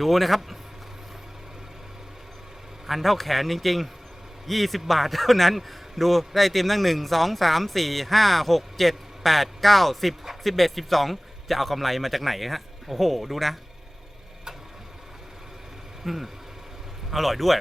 ดูนะครับ อันเท่าแขนจริง ๆ 20 บาทเท่านั้น ดูได้ไอติมตั้งหนึ่งสองสามสี่ห้าหกเจ็ดแปดเก้าสิบสิบเอ็ดสิบสองจะเอากำไรมาจากไหนฮะ โอ้โห ดูนะอืมอร่อยด้วย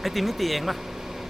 ไอติมนี่ตีเองปะ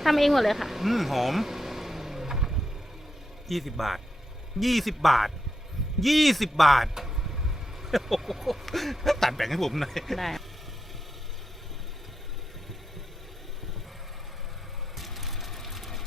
ทำเองหมดเลยค่ะ อืม หอมยี่สิบบาทยี่สิบบาท ยี่สิบบาทโอ้โหตัดแบ่งให้ผมหน่อยได้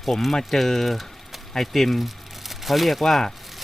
ผมมาเจอไอติมเขาเรียกว่า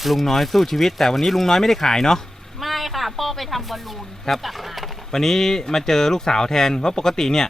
ลุงน้อยสู้ชีวิต แต่วันนี้ลุงน้อยไม่ได้ขายเนาะไม่ค่ะพ่อไปทำบอลลูนครับ กลับมาวันนี้มาเจอลูกสาวแทนเพราะปกติเนี่ย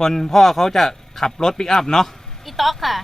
คนพ่อเขาจะขับรถปิกอัพเนาะอีต็อกค่ะ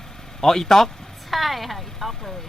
อ๋ออีต็อก ใช่ค่ะอีต็อกเลย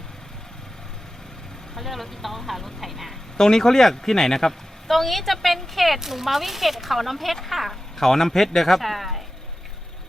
เขาเรียกรถอีต็อกค่ะรถไถนาตรงนี้เขาเรียกที่ไหนนะครับ ตรงนี้จะเป็นเขตหนูมาวิ่งเขตเขาน้ำเพชรค่ะ เขาน้ำเพชรเด้อครับ ใช่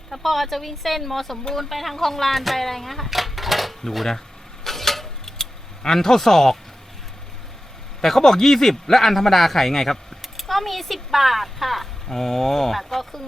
ถ้าพ่อจะวิ่งเส้นมอสมบูรณ์ไปทางคลองลานไปอะไรเงี้ยค่ะ ดูนะ อันเท่าศอก แต่เขาบอกยี่สิบและอันธรรมดาขายยังไงครับ ก็มีสิบบาทค่ะอ๋อ บาทก็ครึ่ง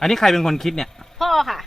อันนี้ใครเป็นคนคิดเนี่ย พ่อค่ะ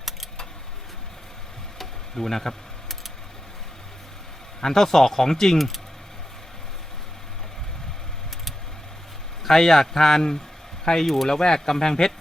ดูนะครับ อันเท่าศอกของจริง ใครอยากทานใครอยู่ละแวกกำแพงเพชร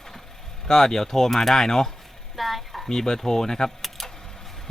ก็เดี๋ยวโทรมาได้เนาะ ได้ค่ะ มีเบอร์โทรนะครับ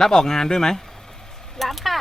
รับออกงานด้วยไหม รับค่ะ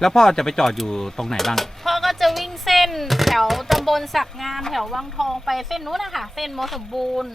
แล้วพ่อจะไปจอดอยู่ตรงไหนบ้าง พ่อก็จะวิ่งเส้นแถวตำบลสักงามแถววังทองไปเส้นนู้นนะคะเส้นมอสมบูรณ์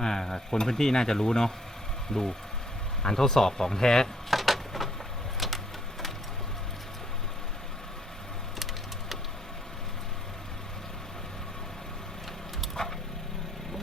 อ่า คนพื้นที่น่าจะรู้เนาะ ดู อันเท่าศอกของแท้น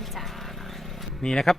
ี่จ้านี่นะครับ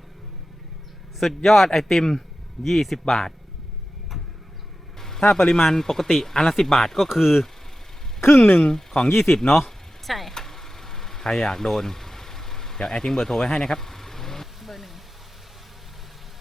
สุดยอดไอติม 20 บาท ถ้าปริมาณปกติอันละ 10 บาทก็คือ ครึ่งหนึ่งของ 20 เนาะใช่ค่ะใครอยากโดน เดี๋ยวแอดทิ้งเบอร์โทรไว้ให้นะครับ เบอร์หนึ่ง